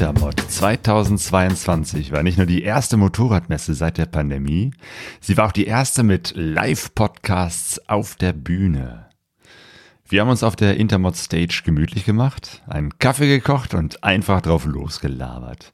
Intermod 2022 war nicht nur die erste Motorradmesse seit der Pandemie, sie war auch die erste mit Live-Podcasts auf der Bühne. Wir haben uns auf der Intermod Stage gemütlich gemacht, einen Kaffee gekocht und einfach drauf losgelabert.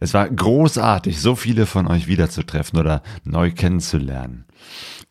Es war großartig, so viele von euch wiederzutreffen oder neu kennenzulernen.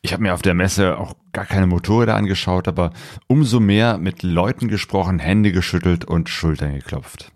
Ich habe mir auf der Messe auch gar keine Motorräder angeschaut, aber umso mehr mit Leuten gesprochen, Hände geschüttelt und Schultern geklopft.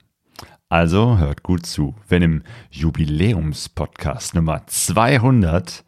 Also hört gut zu, wenn im Jubiläumspodcast Nummer 200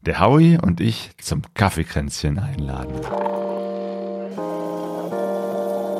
der Howie und ich zum Kaffeekränzchen einladen.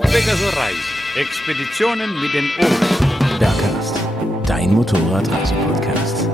Pegaso-Reise. Expeditionen mit den Ohren. Bergcast, dein Motorradreise-Podcast.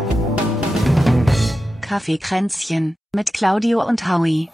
Kaffeekränzchen mit Claudio und Howie.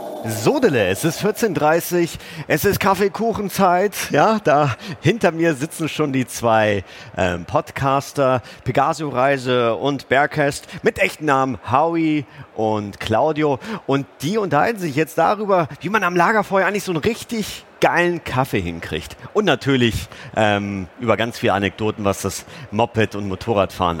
Sodele, es ist 14.30 es ist Kaffeekuchenzeit. Ja, da hinter mir sitzen schon die zwei ähm, Podcaster, Pegaso Reise und Bearcast mit echten Namen Howie und Claudio. Und die unterhalten sich jetzt darüber, wie man am Lagerfeuer eigentlich so einen richtig geilen Kaffee hinkriegt. Und natürlich ähm, über ganz viele Anekdoten, was das Moped- und Motorradfahren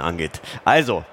angeht. Also,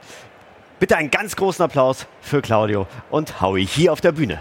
bitte einen ganz großen Applaus für Claudio und Howie hier auf der Bühne.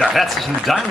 Ja, herzlichen Dank.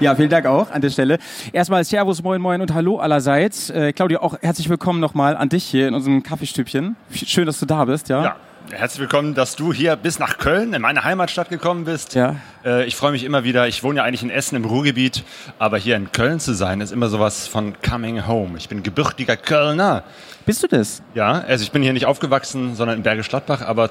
Ja, vielen Dank auch an der Stelle. Erstmal Servus, Moin Moin und Hallo allerseits. Äh, Claudia, auch herzlich willkommen nochmal an dich hier in unserem Kaffeestübchen. Schön, dass du da bist, ja? Ja, herzlich willkommen, dass du hier bis nach Köln, in meine Heimatstadt gekommen bist. Ja. Äh, ich freue mich immer wieder, ich wohne ja eigentlich in Essen im Ruhrgebiet, aber hier in Köln zu sein, ist immer sowas von coming home. Ich bin gebürtiger Kölner. Bist du das? Ja, also ich bin hier nicht aufgewachsen, sondern in Bergisch Gladbach, aber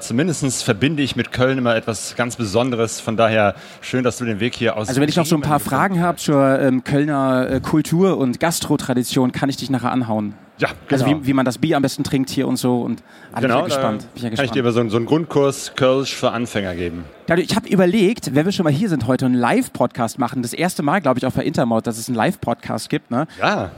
zumindest verbinde ich mit Köln immer etwas ganz Besonderes. Von daher schön, dass du den Weg hier aus. Also wenn ich noch so ein paar Fragen habe zur ähm, Kölner äh, Kultur und Gastro-Tradition, kann ich dich nachher anhauen. Ja, Also genau. wie, wie man das Bier am besten trinkt hier und so und ah, bin ich ja genau, gespannt. Bin ich ja kann ich gespannt. dir aber so, einen- so einen Grundkurs Kölsch für Anfänger geben. Ich habe überlegt, wenn wir schon mal hier sind heute, einen Live-Podcast machen. Das erste Mal, glaube ich, auch bei Intermod, dass es einen Live-Podcast gibt. Ne? Ja.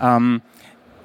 ähm,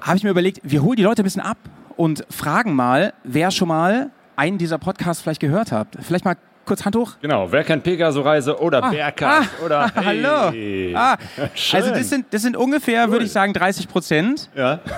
habe ich mir überlegt, wir holen die Leute ein bisschen ab und fragen mal, wer schon mal einen dieser Podcasts vielleicht gehört hat. Vielleicht mal kurz Hand hoch. Genau, wer kennt Pegaso-Reise oder Ah, Bergkast ah, oder ah, hallo. Hey. Ah, Schön. also das sind, das sind ungefähr, würde ich sagen, 30 Prozent. Ja.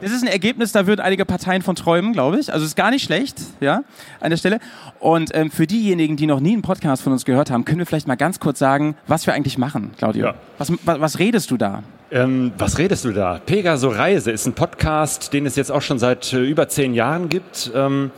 Das ist ein Ergebnis, da würden einige Parteien von träumen, glaube ich. Also ist gar nicht schlecht, ja, an der Stelle. Und ähm, für diejenigen, die noch nie einen Podcast von uns gehört haben, können wir vielleicht mal ganz kurz sagen, was wir eigentlich machen, Claudio. Ja. Was, was, was redest du da? Ähm, was redest du da? Pegaso Reise ist ein Podcast, den es jetzt auch schon seit äh, über zehn Jahren gibt, ähm,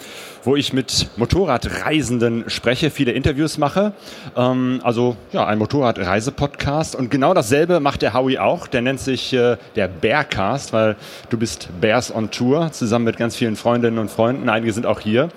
wo ich mit Motorradreisenden spreche, viele Interviews mache. Ähm, also ja, ein Motorradreise-Podcast. Und genau dasselbe macht der Howie auch. Der nennt sich äh, der Bearcast, weil du bist Bears on Tour, zusammen mit ganz vielen Freundinnen und Freunden. Einige sind auch hier.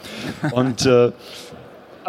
Und äh,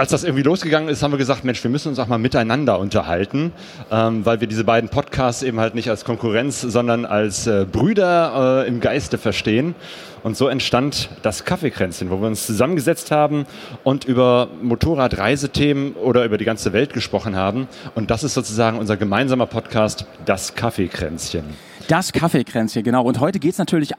als das irgendwie losgegangen ist, haben wir gesagt, Mensch, wir müssen uns auch mal miteinander unterhalten, ähm, weil wir diese beiden Podcasts eben halt nicht als Konkurrenz, sondern als äh, Brüder äh, im Geiste verstehen. Und so entstand das Kaffeekränzchen, wo wir uns zusammengesetzt haben und über Motorradreisethemen oder über die ganze Welt gesprochen haben. Und das ist sozusagen unser gemeinsamer Podcast, das Kaffeekränzchen. Das Kaffeekränzchen, genau. Und heute geht's natürlich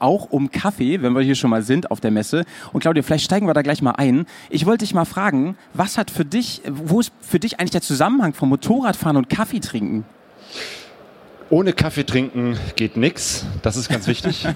auch um Kaffee, wenn wir hier schon mal sind auf der Messe. Und Claudia, vielleicht steigen wir da gleich mal ein. Ich wollte dich mal fragen, was hat für dich, wo ist für dich eigentlich der Zusammenhang von Motorradfahren und Kaffee trinken? Ohne Kaffee trinken geht nix. Das ist ganz wichtig.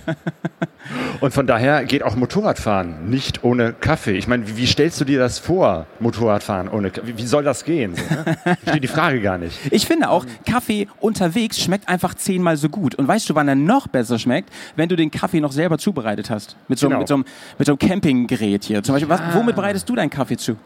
Und von daher geht auch Motorradfahren nicht ohne Kaffee. Ich meine, wie, stellst du dir das vor, Motorradfahren ohne Kaffee? Wie, soll das gehen? So, ne? Ich verstehe die Frage gar nicht. Ich finde auch, Kaffee unterwegs schmeckt einfach zehnmal so gut. Und weißt du, wann er noch besser schmeckt? Wenn du den Kaffee noch selber zubereitet hast. Mit so, einem- Genau. mit so, einem, mit so einem Campinggerät hier. Zum Beispiel, was, womit bereitest du deinen Kaffee zu?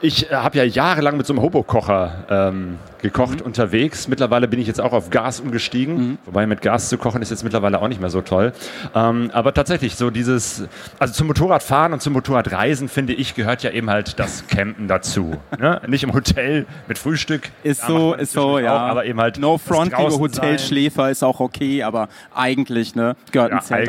Ich äh, habe ja jahrelang mit so einem Hobokocher ähm, gekocht unterwegs. Mittlerweile bin ich jetzt auch auf Gas umgestiegen. Wobei mit Gas zu kochen ist jetzt mittlerweile auch nicht mehr so toll. Ähm, aber tatsächlich, so dieses, also zum Motorradfahren und zum Motorradreisen, finde ich, gehört ja eben halt das Campen dazu. ne? Nicht im Hotel mit Frühstück. Ist so, ist so, ja. Auch, aber eben halt No das front, liebe Hotelschläfer, ist auch okay, aber eigentlich, ne, gehört ein Ja, Zelt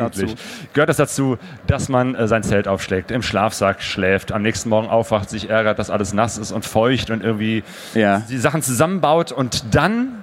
eigentlich. dazu. Gehört es dazu, dass man äh, sein Zelt aufschlägt, im Schlafsack schläft, am nächsten Morgen aufwacht, sich ärgert, dass alles nass ist und feucht und irgendwie Ja. die Sachen zusammenbaut und dann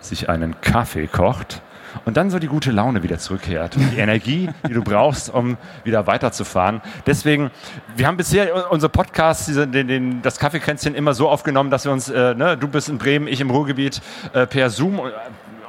sich einen Kaffee kocht und dann so die gute Laune wieder zurückkehrt. Und die Energie, die du brauchst, um wieder weiterzufahren. Deswegen, wir haben bisher unsere Podcasts, diese, den, den, das Kaffeekränzchen immer so aufgenommen, dass wir uns, äh, ne, du bist in Bremen, ich im Ruhrgebiet, äh, per Zoom äh,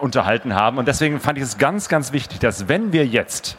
unterhalten haben. Und deswegen fand ich es ganz, ganz wichtig, dass wenn wir jetzt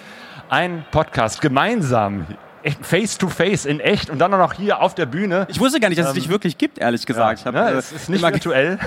einen Podcast gemeinsam echt face to face in echt und dann auch noch hier auf der Bühne. Ich wusste gar nicht, dass es dich wirklich gibt, ehrlich gesagt. Ja, Ich hab, ne, äh, es ist nicht virtuell.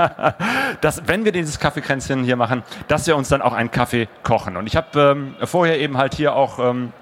dass, wenn wir dieses Kaffeekränzchen hier machen, dass wir uns dann auch einen Kaffee kochen. Und ich habe ähm, vorher eben halt hier auch ähm,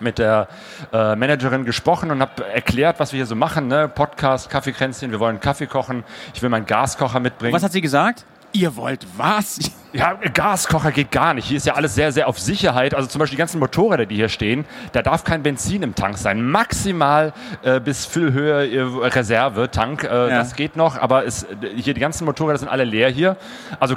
mit der äh, Managerin gesprochen und habe erklärt, was wir hier so machen. Ne? Podcast, Kaffeekränzchen, wir wollen Kaffee kochen. Ich will meinen Gaskocher mitbringen. Was hat sie gesagt? Ihr wollt was? Ja, Gaskocher geht gar nicht. Hier ist ja alles sehr, sehr auf Sicherheit. Also zum Beispiel die ganzen Motorräder, die hier stehen, da darf kein Benzin im Tank sein. Maximal äh, bis Füllhöhe äh, Reserve, Tank, äh, Ja. das geht noch. Aber es, hier die ganzen Motorräder sind alle leer hier. Also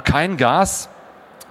kein Gas.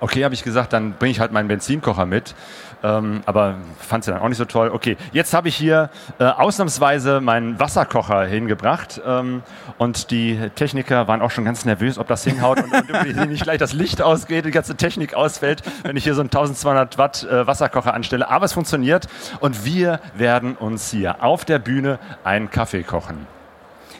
Okay, habe ich gesagt, dann bringe ich halt meinen Benzinkocher mit. Ähm, aber fand sie dann auch nicht so toll. Okay, jetzt habe ich hier äh, ausnahmsweise meinen Wasserkocher hingebracht ähm, und die Techniker waren auch schon ganz nervös, ob das hinhaut und, und nicht gleich das Licht ausgeht, die ganze Technik ausfällt, wenn ich hier so einen 1200 Watt äh, Wasserkocher anstelle. Aber es funktioniert und wir werden uns hier auf der Bühne einen Kaffee kochen.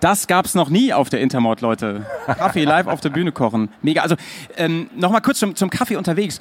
Das gab's noch nie auf der Intermod, Leute. Kaffee live auf der Bühne kochen. Mega. Also ähm, nochmal kurz zum, zum Kaffee unterwegs.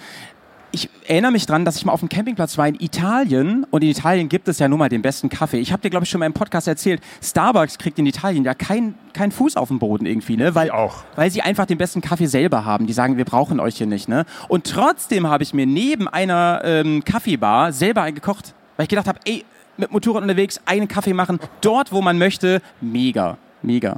Ich erinnere mich dran, dass ich mal auf dem Campingplatz war in Italien und in Italien gibt es ja nun mal den besten Kaffee. Ich habe dir, glaube ich, schon mal im Podcast erzählt, Starbucks kriegt in Italien ja keinen kein Fuß auf den Boden irgendwie, ne? Weil, auch. weil sie einfach den besten Kaffee selber haben. Die sagen, wir brauchen euch hier nicht, ne? Und trotzdem habe ich mir neben einer ähm, Kaffeebar selber einen gekocht, weil ich gedacht habe, ey, mit Motorrad unterwegs, einen Kaffee machen, dort, wo man möchte, mega, mega.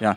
Ja.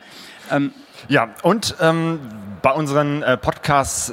Ähm, Ja, und ähm, bei unseren äh, Podcasts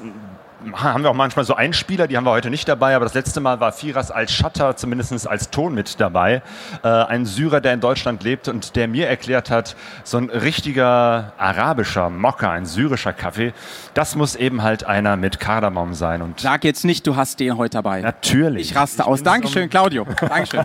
haben wir auch manchmal so Einspieler, die haben wir heute nicht dabei, aber das letzte Mal war Firas als Shutter zumindest als Ton mit dabei. Äh, ein Syrer, der in Deutschland lebt und der mir erklärt hat, so ein richtiger arabischer Mokka, ein syrischer Kaffee, das muss eben halt einer mit Kardamom sein. Und sag jetzt nicht, du hast den heute dabei. natürlich. Ich raste aus. bin Dankeschön, Claudio. Dankeschön.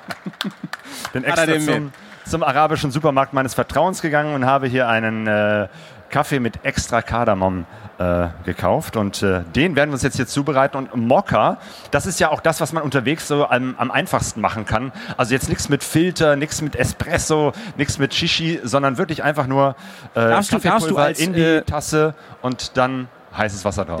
bin extra zum, zum arabischen Supermarkt meines Vertrauens gegangen und habe hier einen äh, Kaffee mit extra Kardamom äh, gekauft und äh, den werden wir uns jetzt hier zubereiten und Mokka, das ist ja auch das, was man unterwegs so am, am einfachsten machen kann. Also jetzt nichts mit Filter, nichts mit Espresso, nichts mit Shishi, sondern wirklich einfach nur äh, Darfst du- darfst du als, in die äh, Tasse und dann heißes Wasser drauf.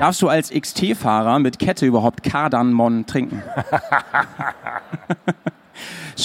Darfst du als XT-Fahrer mit Kette überhaupt Kardamom trinken?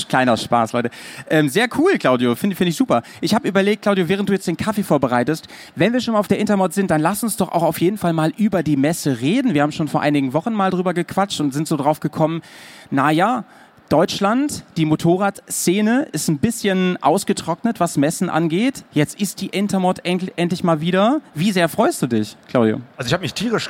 Kleiner Spaß, Leute. Ähm, sehr cool, Claudio. Finde find ich super. Ich habe überlegt, Claudio, während du jetzt den Kaffee vorbereitest, wenn wir schon mal auf der Intermod sind, dann lass uns doch auch auf jeden Fall mal über die Messe reden. Wir haben schon vor einigen Wochen mal drüber gequatscht und sind so drauf gekommen, naja, Deutschland, die Motorradszene ist ein bisschen ausgetrocknet, was Messen angeht. Jetzt ist die Intermod endl- endlich mal wieder. Wie sehr freust du dich, Claudio? Also ich habe mich tierisch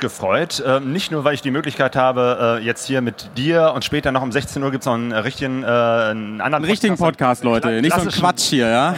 gefreut, ähm, nicht nur, weil ich die Möglichkeit habe, äh, jetzt hier mit dir und später noch um 16 Uhr gibt es noch einen äh, richtigen, äh, einen anderen Einen richtigen Podcast, Leute. Nicht so ein Quatsch hier, ja?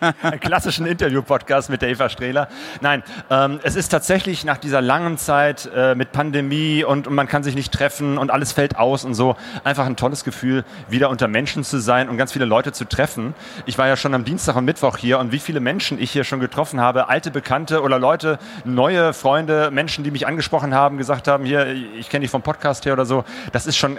einen klassischen Interview-Podcast mit der Eva Strehler. Nein, ähm, es ist tatsächlich nach dieser langen Zeit äh, mit Pandemie und, und man kann sich nicht treffen und alles fällt aus und so einfach ein tolles Gefühl, wieder unter Menschen zu sein und ganz viele Leute zu treffen. Ich war ja schon am Dienstag und Mittwoch hier und wie viele Menschen ich hier schon getroffen habe, alte Bekannte oder Leute, neue Freunde, Menschen, die mich angesprochen haben, gesagt haben, hier, ich kenne dich vom Podcast her oder so. Das ist schon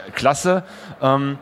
klasse. Ähm,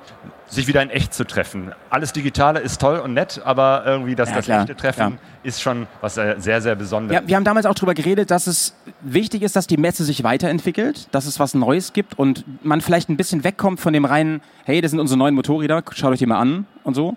sich wieder in echt zu treffen. Alles Digitale ist toll und nett, aber irgendwie das, Ja, das echte Treffen Ja. ist schon was äh, sehr, sehr Besonderes. Ja, wir haben damals auch darüber geredet, dass es wichtig ist, dass die Messe sich weiterentwickelt, dass es was Neues gibt und man vielleicht ein bisschen wegkommt von dem reinen, hey, das sind unsere neuen Motorräder, schaut euch die mal an und so.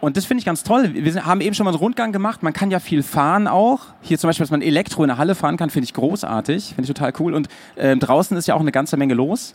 Und das finde ich ganz toll. Wir haben eben schon mal einen Rundgang gemacht. Man kann ja viel fahren auch. Hier zum Beispiel, dass man Elektro in der Halle fahren kann, finde ich großartig. Finde ich total cool. Und ähm, draußen ist ja auch eine ganze Menge los.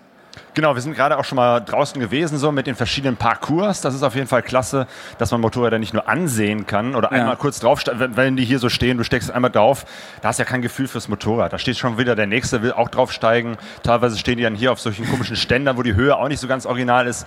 Genau, wir sind gerade auch schon mal draußen gewesen, so mit den verschiedenen Parcours. Das ist auf jeden Fall klasse, dass man Motorräder nicht nur ansehen kann oder Ja. einmal kurz drauf, wenn, wenn die hier so stehen, du steckst einmal drauf, da hast du ja kein Gefühl fürs Motorrad. Da steht schon wieder der Nächste, will auch draufsteigen. Teilweise stehen die dann hier auf solchen komischen Ständern, wo die Höhe auch nicht so ganz original ist.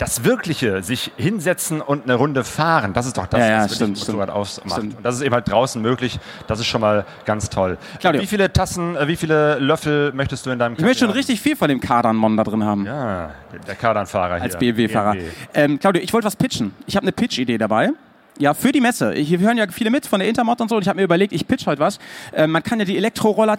Das wirkliche, sich hinsetzen und eine Runde fahren, das ist doch das, Ja, ja, was stimmt, ein Motorrad ausmacht. Stimmt. Und das ist eben halt draußen möglich. Das ist schon mal ganz toll. Claudio. Wie viele Tassen, äh, wie viele Löffel möchtest du in deinem Ich möchte schon haben? richtig viel von dem Kardanmon da drin haben. Ja, der Kardanfahrer hier. als BMW-Fahrer. BMW. Ähm, Claudio, ich wollte was pitchen. Ich habe eine Pitch-Idee dabei. Ja, für die Messe. Hier hören ja viele mit von der Intermod und so. Und ich habe mir überlegt, ich pitch heute was. Ähm, man kann ja die Elektroroller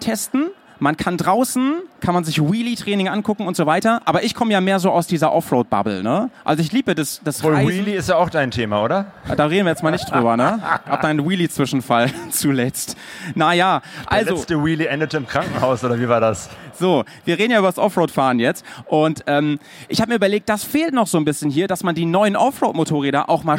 testen. Man kann draußen, kann man sich Wheelie-Training angucken und so weiter. Aber ich komme ja mehr so aus dieser Offroad-Bubble. Ne? Also ich liebe das, das Wohl Reisen. Wheelie ist ja auch dein Thema, oder? Da reden wir jetzt mal nicht drüber, ne? Ab dein Wheelie-Zwischenfall zuletzt. Naja, Der also, letzte Wheelie endete im Krankenhaus, oder wie war das? So, wir reden ja über das Offroad-Fahren jetzt. Und ähm, ich habe mir überlegt, das fehlt noch so ein bisschen hier, dass man die neuen Offroad-Motorräder auch mal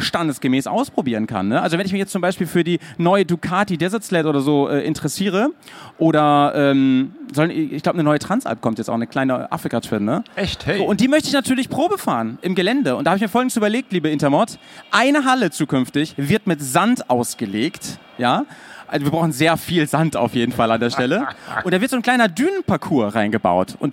standesgemäß ausprobieren kann. Ne? Also wenn ich mich jetzt zum Beispiel für die neue Ducati Desert Sled oder so äh, interessiere, oder ähm, sollen, ich glaube, eine neue Transalp kommt jetzt auch, eine kleine Afrika-Twin, ne? Echt? Hey. So, und die möchte ich natürlich Probe fahren im Gelände. Und da habe ich mir folgendes überlegt, liebe Intermod. Eine Halle zukünftig wird mit Sand ausgelegt. Ja. Also wir brauchen sehr viel Sand auf jeden Fall an der Stelle. Und da wird so ein kleiner Dünenparcours reingebaut. Und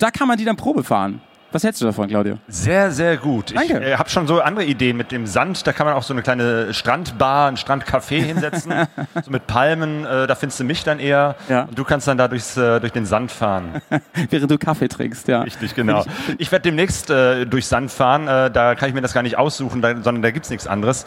da kann man die dann Probe fahren. Was hältst du davon, Claudio? Sehr, sehr gut. Danke. Ich äh, habe schon so andere Ideen mit dem Sand. Da kann man auch so eine kleine Strandbar, ein Strandcafé hinsetzen. so mit Palmen. Äh, da findest du mich dann eher. Ja. Und du kannst dann da durchs, äh, durch den Sand fahren. Während du Kaffee trinkst, ja. Richtig, genau. Ich werde demnächst äh, durch Sand fahren. Äh, da kann ich mir das gar nicht aussuchen, da, sondern da gibt's nichts anderes.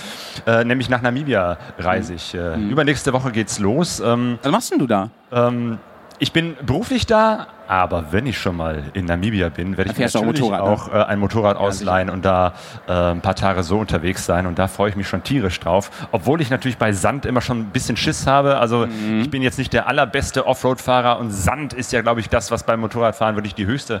Äh, nämlich nach Namibia reise ich. Äh, Mhm. Übernächste Woche geht's los. Ähm, Was machst denn du da? ähm, ich bin beruflich da, aber wenn ich schon mal in Namibia bin, werde ich mir auch natürlich Motorrad, ne? auch äh, ein Motorrad ausleihen und da äh, ein paar Tage so unterwegs sein. Und da freue ich mich schon tierisch drauf. Obwohl ich natürlich bei Sand immer schon ein bisschen Schiss habe. Also Mhm. ich bin jetzt nicht der allerbeste Offroad-Fahrer und Sand ist ja, glaube ich, das, was beim Motorradfahren wirklich die höchste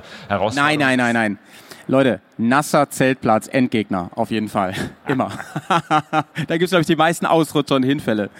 Herausforderung Nein, nein, nein, nein. Leute, nasser Zeltplatz, Endgegner, auf jeden Fall. Immer. da gibt es, glaube ich, die meisten Ausrutscher und Hinfälle.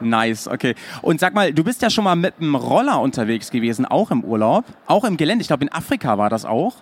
Nice, okay. Und sag mal, du bist ja schon mal mit dem Roller unterwegs gewesen, auch im Urlaub, auch im Gelände. Ich glaube, in Afrika war das auch.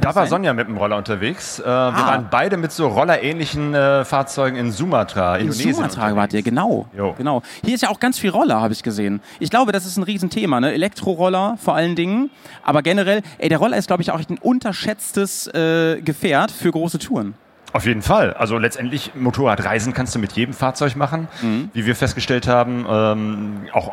Da war? Sonja mit dem Roller unterwegs. Äh, Wir Ah. waren beide mit so rollerähnlichen äh, Fahrzeugen in Sumatra, In Indonesien. Sumatra wart ihr, genau. Jo. genau. Hier ist ja auch ganz viel Roller, habe ich gesehen. Ich glaube, das ist ein Riesenthema, ne? Elektroroller vor allen Dingen. Aber generell, ey, der Roller ist, glaube ich, auch ein unterschätztes äh, Gefährt für große Touren. Auf jeden Fall. Also letztendlich Motorradreisen kannst du mit jedem Fahrzeug machen. Mhm. Wie wir festgestellt haben, ähm, auch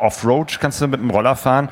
Offroad kannst du mit dem Roller fahren.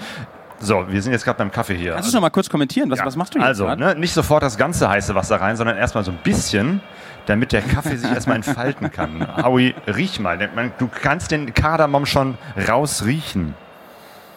So, wir sind jetzt gerade beim Kaffee hier. Kannst du noch mal kurz kommentieren? Was, Ja, was machst du jetzt Also, ne, nicht sofort das ganze heiße Wasser rein, sondern erstmal so ein bisschen, damit der Kaffee sich erstmal entfalten kann. Howie, riech mal. Du kannst den Kardamom schon rausriechen.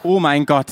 Oh mein Gott.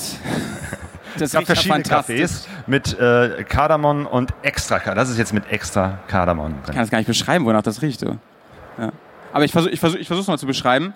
Das Es gab verschiedene fantastisch. Mit äh, Kardamom und extra. Das ist jetzt mit extra Kardamom Ich drin. kann es gar nicht beschreiben, wonach das riecht. Ja. Aber ich versuche ich versuch, ich versuch's mal zu beschreiben.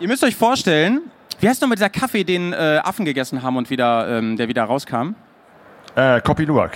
Ihr müsst euch vorstellen, wie heißt nochmal dieser Kaffee, den äh, Affen gegessen haben und wieder, ähm, der wieder rauskam? Äh, Kopi Luwak.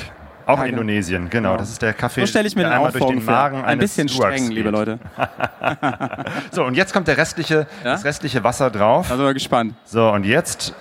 Auch genau. Indonesien, genau. Das ist der Kaffee, So stelle ich mir der den einmal durch den. Magen Ein eines bisschen Stuarts streng, liebe geht. Leute. So, und jetzt kommt der restliche, Ja? das restliche Wasser drauf. Da sind wir gespannt. So, und jetzt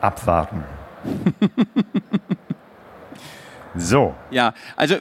abwarten. so, Ja, also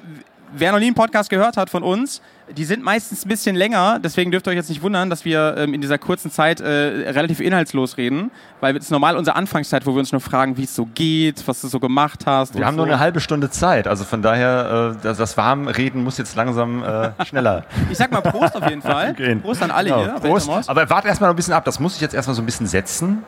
wer noch nie einen Podcast gehört hat von uns, die sind meistens ein bisschen länger, deswegen dürft ihr euch jetzt nicht wundern, dass wir ähm, in dieser kurzen Zeit äh, relativ inhaltslos reden, weil es ist normal unsere Anfangszeit, wo wir uns nur fragen, wie es so geht, was du so gemacht hast. wir haben so. nur eine halbe Stunde Zeit. Also von daher, äh, das, das Warmreden muss jetzt langsam äh, schneller Ich sag mal Prost auf jeden Fall. Prost an alle Genau, hier. Prost. Aber warte erstmal noch ein bisschen ab. Das muss ich jetzt erstmal so ein bisschen setzen.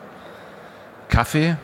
Kaffee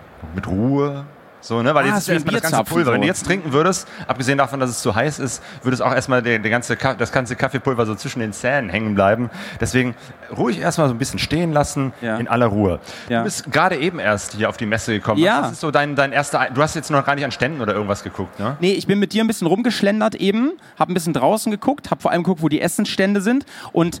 mit Ruhe. So, ne? Weil Ah, jetzt ist erstmal das ganze Pulver. Wenn du jetzt trinken würdest, abgesehen davon, dass es zu heiß ist, würde es auch erstmal der, der ganze, das ganze Kaffeepulver so zwischen den Zähnen hängen bleiben. Deswegen ruhig erstmal so ein bisschen stehen lassen, Ja. in aller Ruhe. Ja. Du bist gerade eben erst hier auf die Messe gekommen. Ja. Was ist so dein, dein erster, du hast jetzt noch gar nicht an Ständen oder irgendwas geguckt, ne? Nee, ich bin mit dir ein bisschen rumgeschlendert eben, habe ein bisschen draußen geguckt, habe vor allem geguckt, wo die Essensstände sind und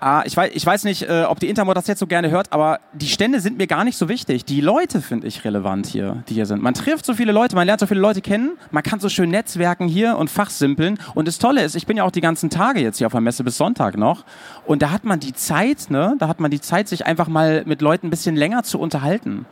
ah, ich, weiß, ich weiß nicht, äh, ob die Intermod das jetzt so gerne hört, aber die Stände sind mir gar nicht so wichtig. Die Leute finde ich relevant hier, die hier sind. Man trifft so viele Leute, man lernt so viele Leute kennen, man kann so schön netzwerken hier und fachsimpeln und das Tolle ist, ich bin ja auch die ganzen Tage jetzt hier auf der Messe bis Sonntag noch und da hat man die Zeit, ne, da hat man die Zeit, sich einfach mal mit Leuten ein bisschen länger zu unterhalten.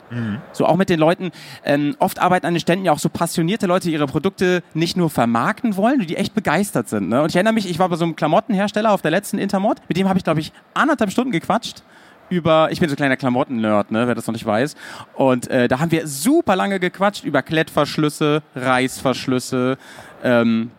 So auch mit den Leuten. Ähm, oft arbeiten an den Ständen ja auch so passionierte Leute, die ihre Produkte nicht nur vermarkten wollen, die echt begeistert sind. Ne? Und ich erinnere mich, ich war bei so einem Klamottenhersteller auf der letzten Intermod. Mit dem habe ich, glaube ich, anderthalb Stunden gequatscht. Über, ich bin so ein kleiner Klamotten-Nerd, ne, wer das noch nicht weiß. Und äh, da haben wir super lange gequatscht über Klettverschlüsse, Reißverschlüsse, ähm,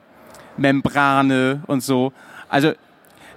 Membrane und so. Also,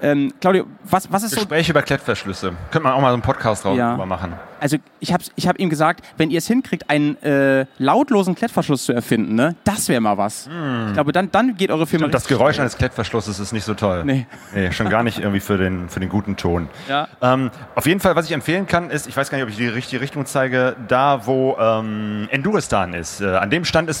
ähm, Claudio, was, was ist so Gespräche über Klettverschlüsse. Könnte man auch mal so einen Podcast drauf Ja. machen. Also ich habe ich hab ihm gesagt, wenn ihr es hinkriegt, einen äh, lautlosen Klettverschluss zu erfinden, ne, das wäre mal was. Ich glaube, dann, dann geht eure Firma. Und das Geräusch eines Klettverschlusses ist nicht so toll. Nee. Nee, schon gar nicht irgendwie für den, für den guten Ton. Ja. Ähm, auf jeden Fall, was ich empfehlen kann, ist, ich weiß gar nicht, ob ich die richtige Richtung zeige, da wo ähm, Enduristan ist. Äh, an dem Stand ist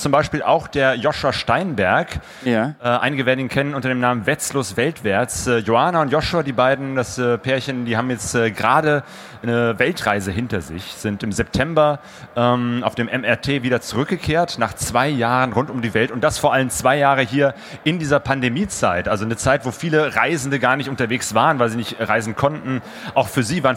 zum Beispiel auch der Joshua Steinberg. Ja. Äh, einige werden ihn kennen unter dem Namen Wetzlos Weltwärts. Äh, Johanna und Joshua, die beiden, das äh, Pärchen, die haben jetzt äh, gerade eine Weltreise hinter sich, sind im September ähm, auf dem MRT wieder zurückgekehrt, nach zwei Jahren rund um die Welt und das vor allem zwei Jahre hier in dieser Pandemiezeit. Also eine Zeit, wo viele Reisende gar nicht unterwegs waren, weil sie nicht reisen konnten. Auch für sie waren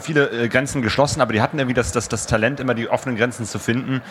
viele äh, Grenzen geschlossen, aber die hatten irgendwie das, das, das Talent, immer die offenen Grenzen zu finden.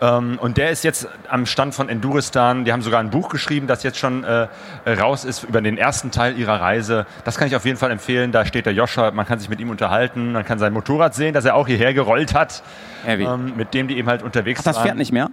Ähm, und der ist jetzt am Stand von Enduristan. Die haben sogar ein Buch geschrieben, das jetzt schon äh, raus ist über den ersten Teil ihrer Reise. Das kann ich auf jeden Fall empfehlen. Da steht der Joscha, man kann sich mit ihm unterhalten, man kann sein Motorrad sehen, das er auch hierher gerollt hat, ähm, mit dem die eben halt unterwegs Ach, das waren. fährt nicht mehr?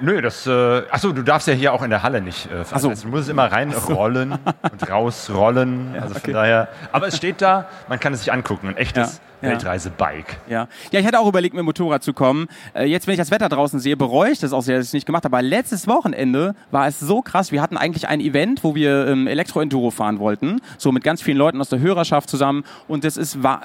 Nö, das. Äh, achso, du darfst ja hier auch in der Halle nicht äh, fahren. So. Also, du musst es immer reinrollen und rausrollen. also von okay. daher. Aber es steht da, man kann es sich angucken. Ein echtes Ja, ja. Weltreisebike. Ja. ja, ich hatte auch überlegt, mit dem Motorrad zu kommen. Äh, jetzt, wenn ich das Wetter draußen sehe, bereue ich das auch sehr, dass ich es nicht gemacht habe. Aber letztes Wochenende war es so krass. Wir hatten eigentlich ein Event, wo wir ähm, Elektro-Enduro fahren wollten. So mit ganz vielen Leuten aus der Hörerschaft zusammen. Und das ist wa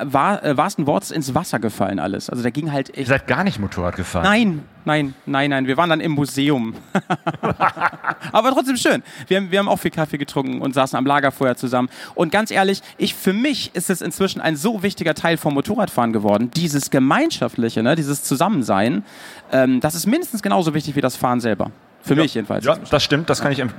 wa äh, wahrsten Wortes ins Wasser gefallen alles. Also da ging halt Ihr echt... seid gar nicht Motorrad gefahren. Nein, nein, nein, nein. Wir waren dann im Museum. Aber trotzdem schön. Wir haben, wir haben auch viel Kaffee getrunken und saßen am Lagerfeuer zusammen. Und ganz ehrlich, ich, für mich ist es inzwischen ein so wichtiger Teil vom Motorradfahren geworden. Dieses Gemeinschaftliche, ne, dieses Zusammensein, ähm, das ist mindestens genauso wichtig wie das Fahren selber. Für mich jedenfalls. Ja, das stimmt, das kann ich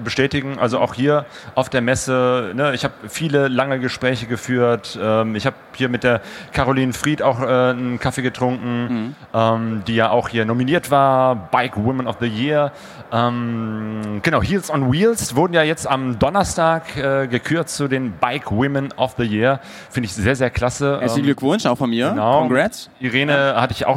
bestätigen. Also auch hier auf der Messe, ne, ich habe viele lange Gespräche geführt. Ähm, ich habe hier mit der Caroline Fried auch äh, einen Kaffee getrunken, ähm, die ja auch hier nominiert war, Bike Women of the Year. Ähm, genau, Heels on Wheels wurden ja jetzt am Donnerstag äh, gekürt zu den Bike Women of the Year. Finde ich sehr, sehr klasse. Herzlichen Ähm, Glückwunsch auch von mir. Genau. Congrats. Irene hatte ich auch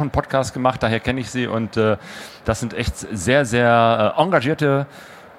einen Podcast gemacht, daher kenne ich sie und äh, das sind echt sehr, sehr äh, engagierte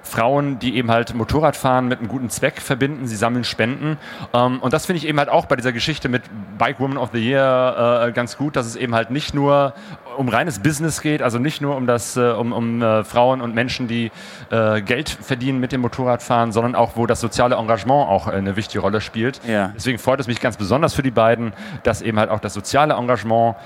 Frauen, die eben halt Motorradfahren mit einem guten Zweck verbinden. Sie sammeln Spenden. Ähm, und das finde ich eben halt auch bei dieser Geschichte mit Bike Woman of the Year äh, ganz gut, dass es eben halt nicht nur um reines Business geht, also nicht nur um das, äh, um, um äh, Frauen und Menschen, die Geld verdienen mit dem Motorradfahren, sondern auch, wo das soziale Engagement auch eine wichtige Rolle spielt. Ja. Deswegen freut es mich ganz besonders für die beiden, dass eben halt auch das soziale Engagement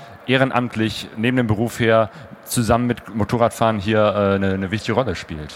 ehrenamtlich neben dem Beruf her zusammen mit Motorradfahren hier äh, eine, eine wichtige Rolle spielt.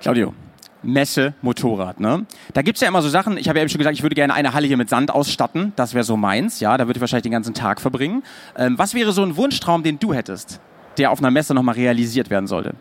Claudio. Messe, Motorrad, ne? Da gibt's ja immer so Sachen, ich habe ja eben schon gesagt, ich würde gerne eine Halle hier mit Sand ausstatten. Das wäre so meins, ja, da würde ich wahrscheinlich den ganzen Tag verbringen. Ähm, was wäre so ein Wunschtraum, den du hättest, der auf einer Messe nochmal realisiert werden sollte?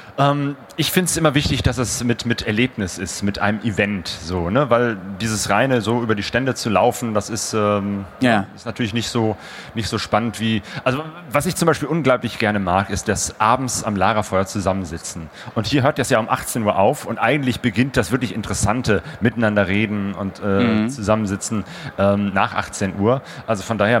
Ähm, ich finde es immer wichtig, dass es mit, mit Erlebnis ist, mit einem Event, so, ne? Weil dieses reine so über die Stände zu laufen, das ist, ähm, Ja. ist natürlich nicht so, nicht so spannend wie. Also was ich zum Beispiel unglaublich gerne mag, ist das abends am Lagerfeuer zusammensitzen. Und hier hört das ja um 18 Uhr auf und eigentlich beginnt das wirklich Interessante, miteinander reden und äh, zusammensitzen ähm, nach 18 Uhr. Also von daher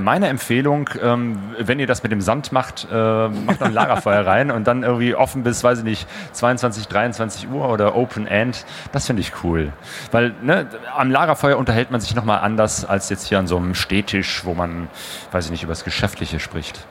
meine Empfehlung, ähm, wenn ihr das mit dem Sand macht, äh, macht ein Lagerfeuer rein und dann irgendwie offen bis, weiß ich nicht, 22, 23 Uhr oder Open End. Das finde ich cool. Weil ne, am Lagerfeuer unterhält man sich nochmal anders als jetzt hier an so einem Stehtisch, wo man, weiß ich nicht, über das Geschäftliche spricht.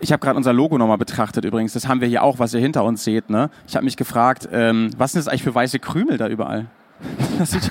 Ich habe gerade unser Logo nochmal betrachtet übrigens. Das haben wir hier auch, was ihr hinter uns seht. Ne? Ich habe mich gefragt, ähm, was sind das eigentlich für weiße Krümel da überall? Das sieht,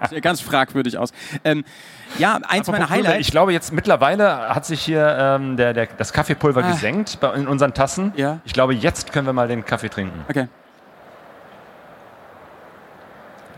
das sieht ganz fragwürdig aus. Ähm, ja, eins meiner Apropos Highlights. Ich glaube, jetzt mittlerweile hat sich hier ähm, der, der, das Kaffeepulver Ah. gesenkt bei, in unseren Tassen. Ja. Ich glaube, jetzt können wir mal den Kaffee trinken. Okay.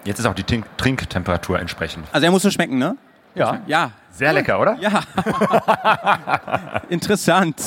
Jetzt ist auch die Trink Trinktemperatur entsprechend. Also er muss so schmecken, ne? Ja. Ja. Sehr lecker, oder? Ja. Interessant.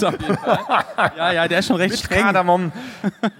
Ja, ja, der ist schon recht Mit streng. Kardamom.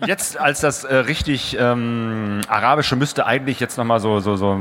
Jetzt als das äh, richtig ähm, arabische müsste eigentlich jetzt nochmal so, so, so,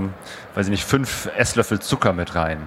weiß ich nicht, fünf Esslöffel Zucker mit rein.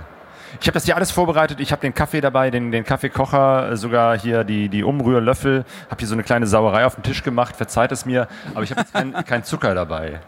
Ich habe das hier alles vorbereitet. Ich habe den Kaffee dabei, den, den Kaffeekocher, äh, sogar hier die, die Umrührlöffel. Habe hier so eine kleine Sauerei auf den Tisch gemacht. Verzeiht es mir, aber ich habe jetzt keinen kein Zucker dabei.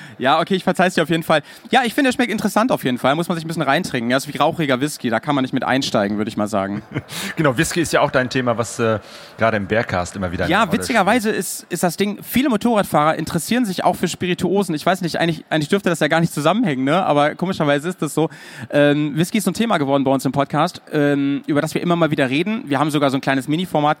Ja, okay, ich verzeih's dir auf jeden Fall. Ja, ich finde, er schmeckt interessant auf jeden Fall. Muss man sich ein bisschen reintrinken. Ja, ist wie rauchiger Whisky. Da kann man nicht mit einsteigen, würde ich mal sagen. Genau, Whisky ist ja auch dein Thema, was äh, gerade im Bearcast immer wieder Ja, witzigerweise ist, ist das Ding, viele Motorradfahrer interessieren sich auch für Spirituosen. Ich weiß nicht, eigentlich, eigentlich dürfte das ja gar nicht zusammenhängen, ne? aber komischerweise ist das so. Ähm, Whisky ist so ein Thema geworden bei uns im Podcast, ähm, über das wir immer mal wieder reden. Wir haben sogar so ein kleines Mini-Format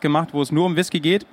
gemacht, wo es nur um Whisky geht.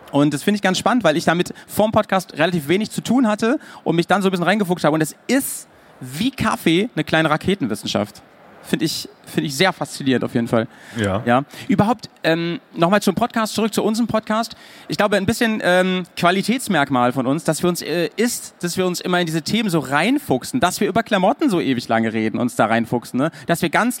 Und das finde ich ganz spannend, weil ich damit vorm Podcast relativ wenig zu tun hatte und mich dann so ein bisschen reingefuchst habe. Und es ist wie Kaffee eine kleine Raketenwissenschaft. Finde ich, finde ich sehr faszinierend auf jeden Fall. Ja. Ja. Überhaupt ähm, nochmal zum Podcast zurück zu unserem Podcast. Ich glaube, ein bisschen ähm, Qualitätsmerkmal von uns, dass wir uns äh, ist, dass wir uns immer in diese Themen so reinfuchsen, dass wir über Klamotten so ewig lange reden, uns da reinfuchsen, ne? dass wir ganz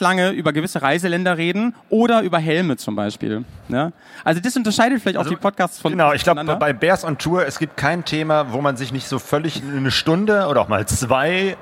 lange über gewisse Reiseländer reden oder über Helme zum Beispiel. Ne? Also das unterscheidet vielleicht auch die Podcasts von Genau, ich glaube, bei Bears on Tour, es gibt kein Thema, wo man sich nicht so völlig eine Stunde oder auch mal zwei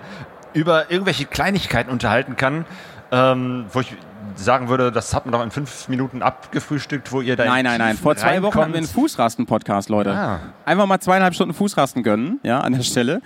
über irgendwelche Kleinigkeiten unterhalten kann, ähm, wo ich sagen würde, das hat man doch in fünf Minuten abgefrühstückt, wo ihr da in Nein, nein, nein. Vor zwei Wochen hatten wir einen. Fußrasten-Podcast, Leute. Ah. Einfach mal zweieinhalb Stunden Fußrasten gönnen, ja, an der Stelle.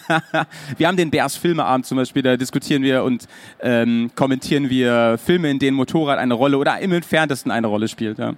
wir haben den Bears Filmeabend zum Beispiel, da diskutieren wir und ähm, kommentieren wir Filme, in denen Motorrad eine Rolle oder im entferntesten eine Rolle spielt, ja.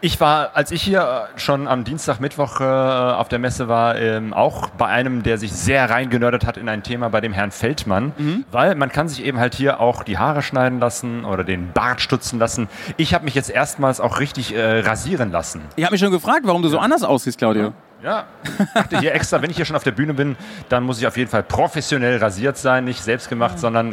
Ich war, als ich hier äh, schon am Dienstag, Mittwoch äh, auf der Messe war, ähm, auch bei einem, der sich sehr reingenördert hat in ein Thema, bei dem Herrn Feldmann, Mhm. weil man kann sich eben halt hier auch die Haare schneiden lassen oder den Bart stutzen lassen. Ich habe mich jetzt erstmals auch richtig äh, rasieren lassen. Ich habe mich schon gefragt, warum du so anders aussiehst, Claudio. Ja, ich dachte hier extra, wenn ich hier schon auf der Bühne bin, dann muss ich auf jeden Fall professionell rasiert sein, nicht selbst gemacht, sondern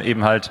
eben halt,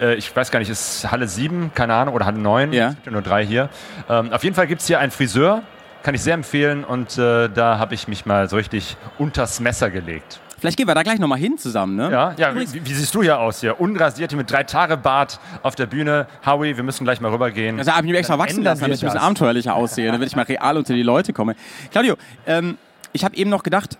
äh, ich weiß gar nicht, ist Halle 7, keine Ahnung, oder Halle 9, Ja. es gibt ja nur drei hier. Ähm, auf jeden Fall gibt es hier einen Friseur, kann ich sehr empfehlen und äh, da habe ich mich mal so richtig unters Messer gelegt. Vielleicht gehen wir da gleich nochmal hin zusammen, ne? Ja, ja wie, wie siehst du hier aus hier? Unrasiert hier mit drei Tage Bart auf der Bühne. Howie, wir müssen gleich mal rübergehen. Also habe ich mich extra wachsen lassen, damit ich ein bisschen abenteuerlicher aussehe, damit ich mal real unter die Leute komme. Claudio, ähm, ich habe eben noch gedacht,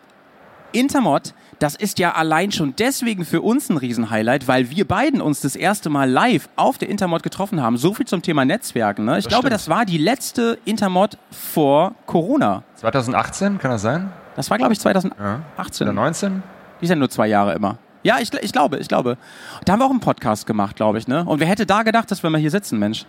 Intermod, das ist ja allein schon deswegen für uns ein Riesenhighlight, weil wir beiden uns das erste Mal live auf der Intermod getroffen haben. So viel zum Thema Netzwerken. Ne? Ich glaube, stimmt. das war die letzte Intermod vor Corona. 2018, kann das sein? Das war, glaube ich, 2018. Oder 19? Die sind nur zwei Jahre immer. Ja, ich, ich glaube, ich glaube. Da haben wir auch einen Podcast gemacht, glaube ich. Ne? Und wer hätte da gedacht, dass wir mal hier sitzen, Mensch?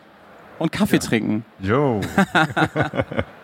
Und Kaffee trinken. Jo.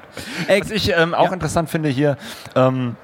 Was ich ähm, auch interessant finde hier, ähm,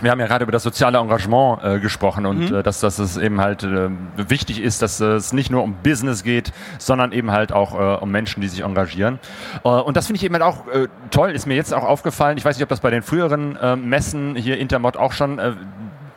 wir haben ja gerade über das soziale Engagement äh, gesprochen und Mhm. äh, dass, dass es eben halt äh, wichtig ist, dass es nicht nur um Business geht, sondern eben halt auch äh, um Menschen, die sich engagieren. Äh, und das finde ich eben halt auch äh, toll, ist mir jetzt auch aufgefallen. Ich weiß nicht, ob das bei den früheren Messen hier Intermod auch schon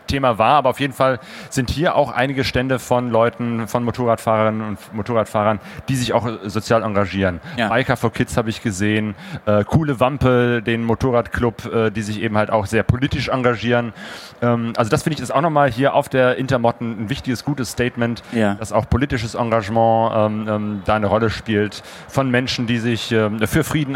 Thema war, aber auf jeden Fall sind hier auch einige Stände von Leuten, von Motorradfahrerinnen und Motorradfahrern, die sich auch sozial engagieren. Ja. Biker for Kids habe ich gesehen, äh, Coole Wampe, den Motorradclub, äh, die sich eben halt auch sehr politisch engagieren. Ähm, also das finde ich ist auch nochmal hier auf der Intermotten ein wichtiges, gutes Statement, Ja. dass auch politisches Engagement ähm, ähm, da eine Rolle spielt von Menschen, die sich ähm, für Frieden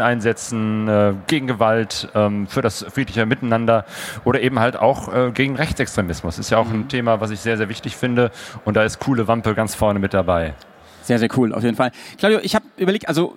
einsetzen, äh, gegen Gewalt, ähm, für das friedliche Miteinander oder eben halt auch äh, gegen Rechtsextremismus. Ist ja auch Mhm. ein Thema, was ich sehr, sehr wichtig finde und da ist Coole Wampe ganz vorne mit dabei. Sehr, sehr cool, auf jeden Fall. Claudio, ich habe überlegt, also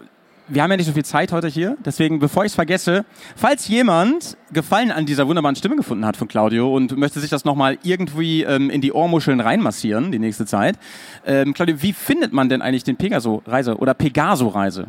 wir haben ja nicht so viel Zeit heute hier, deswegen, bevor ich es vergesse, falls jemand Gefallen an dieser wunderbaren Stimme gefunden hat von Claudio und möchte sich das nochmal irgendwie ähm, in die Ohrmuscheln reinmassieren, die nächste Zeit. Ähm, Claudio, wie findet man denn eigentlich den Pegaso-Reise oder Pegaso-Reise?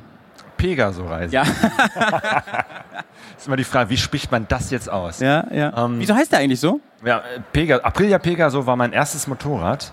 Pegaso-Reise. Ja, ist immer die Frage, wie spricht man das jetzt aus? ja, ja. Ähm, Wieso heißt der eigentlich so? Ja, äh, Pega, Aprilia Pegaso war mein erstes Motorrad.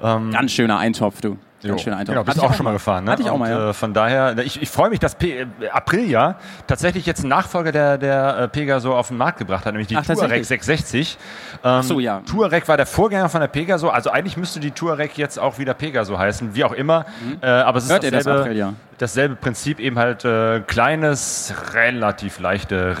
Ganz schöner Eintopf, du. Ganz schöner Eintopf. Genau, bist auch ich schon mal gefahren, ne? Hatte ich auch Und, mal, ja. Äh, von daher, ich, ich freue mich, dass P äh, Aprilia tatsächlich jetzt einen Nachfolger der, der äh, Pegaso auf den Markt gebracht hat, nämlich die Ach, Touareg tatsächlich? 660. Ähm, so, ja. Touareg war der Vorgänger von der Pegaso, also eigentlich müsste die Touareg jetzt auch wieder Pegaso heißen, wie auch immer. Äh, aber es ist Mhm. Hört ihr das, dasselbe, Aprilia? Dasselbe Prinzip, eben halt äh, kleines, relativ leichte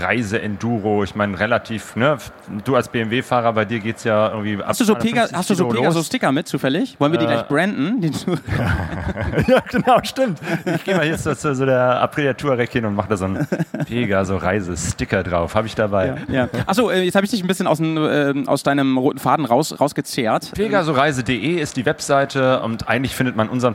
Reise-Enduro. Ich meine, relativ, ne? Du als BMW-Fahrer, bei dir geht's ja irgendwie ab Hast du so, Pega 250 hast du so. Pegaso-Sticker mit zufällig? Wollen wir die Äh, gleich branden? Die- Ja, genau, stimmt. Ich gehe mal hier zu, so der Aprilia Touareg hin und mache da so einen Pegaso-Reise-Sticker drauf. Habe ich dabei. Ja. Achso, äh, jetzt habe ich dich ein bisschen aus, dem, ähm, aus deinem roten Faden raus, rausgezehrt. Pegasoreise.de ist die Webseite und eigentlich findet man unseren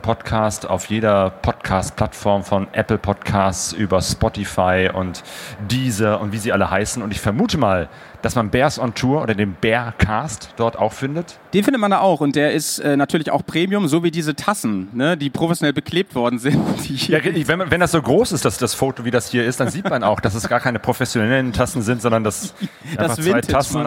Podcast auf jeder Podcast-Plattform. Plattformen von Apple Podcasts über Spotify und Deezer und wie sie alle heißen. Und ich vermute mal, dass man Bears on Tour oder den Bearcast dort auch findet. Den findet man da auch und der ist äh, natürlich auch Premium, so wie diese Tassen, ne, die professionell beklebt worden sind. Ja, wenn, wenn das so groß ist, das, das Foto, wie das hier ist, dann sieht man auch, dass es gar keine professionellen Tassen sind, sondern dass ich Das einfach zwei Tassen Mann.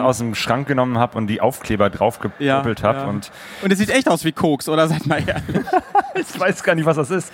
aus dem Schrank genommen habe und die Aufkleber draufgepuppelt habe. Und und es sieht echt aus wie Koks, oder? Seid mal ehrlich. ich weiß gar nicht, was das ist.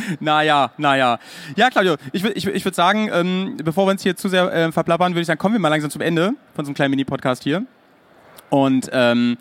Naja, naja. Ja, Claudio, ich, ich, ich würde sagen, ähm, bevor wir uns hier zu sehr äh, verplappern, würde ich sagen, kommen wir mal langsam zum Ende von so einem kleinen Mini-Podcast hier. Und ähm,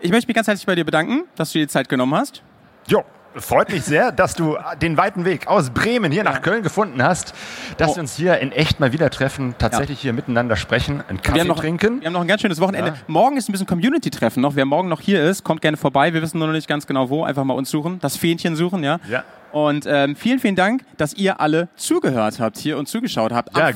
ich möchte mich ganz herzlich bei dir bedanken, dass du dir die Zeit genommen hast. Jo, freut mich sehr, dass du den weiten Weg aus Bremen hier nach Köln gefunden hast, dass Oh. wir uns hier in echt mal wieder treffen, tatsächlich hier miteinander sprechen, einen Kaffee Wir haben, noch, trinken. wir haben noch ein ganz schönes Wochenende. Morgen ist ein bisschen Community-Treffen noch. Wer morgen noch hier ist, kommt gerne vorbei. Wir wissen nur noch nicht ganz genau wo. Einfach mal uns suchen, das Fähnchen suchen, ja. Ja. Und ähm, vielen, vielen Dank, dass ihr alle zugehört habt hier und zugeschaut habt. Ja, Am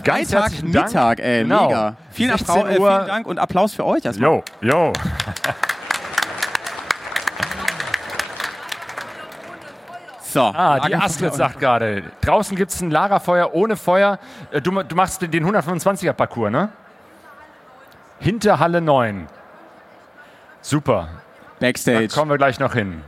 Freitag. Mittag, ey, Genau. mega. Vielen, 16 Applaus, äh, vielen Dank und Applaus für euch erstmal. Jo, jo. So, Ah, die Astrid sagt gerade, draußen gibt es ein Lagerfeuer ohne Feuer. Äh, Du, du machst den 125er Parcours, ne? Hinter Halle 9. Super, da Backstage. kommen wir gleich noch hin.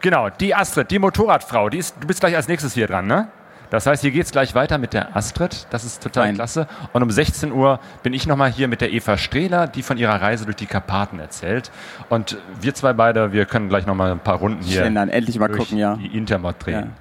Genau, die Astrid, die Motorradfrau, die ist, du bist gleich als nächstes hier dran, ne? Das heißt, hier geht es gleich weiter mit der Astrid. Das ist total Fein. klasse. Und um 16 Uhr bin ich nochmal hier mit der Eva Strehler, die von ihrer Reise durch die Karpaten erzählt. Und wir zwei beide, wir können gleich nochmal ein paar Runden hier Schlendern, endlich mal durch gucken, ja. die Intermod drehen.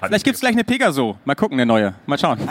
Ja. Vielleicht gibt's gleich eine Pegaso. Mal gucken, eine neue. Mal schauen.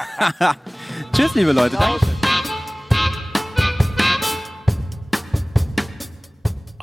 Tschüss, liebe Leute. Danke.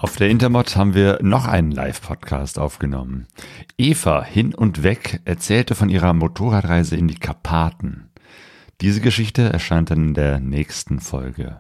Auf der Intermod haben wir noch einen Live-Podcast aufgenommen. Eva hin und weg erzählte von ihrer Motorradreise in die Karpaten. Diese Geschichte erscheint dann in der nächsten Folge.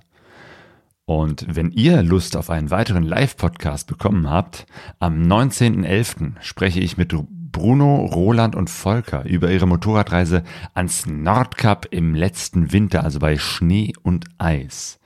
Und wenn ihr Lust auf einen weiteren Live-Podcast bekommen habt, am 19.11. spreche ich mit Bruno, Roland und Volker über ihre Motorradreise ans Nordkap im letzten Winter, also bei Schnee und Eis.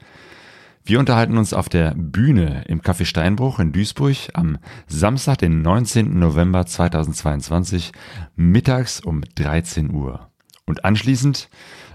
Wir unterhalten uns auf der Bühne im Café Steinbruch in Duisburg am Samstag, den 19. November 2022, mittags um 13 Uhr. Und anschließend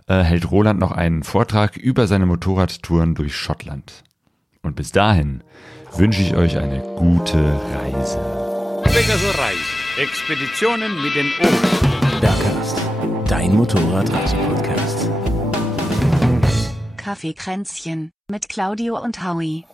äh, hält Roland noch einen Vortrag über seine Motorradtouren durch Schottland. Und bis dahin wünsche ich euch eine gute Reise. Pegaso Reise. Expeditionen mit den Ohren. Bergcast, dein Motorradreisepodcast. Kaffeekränzchen mit Claudio und Howie.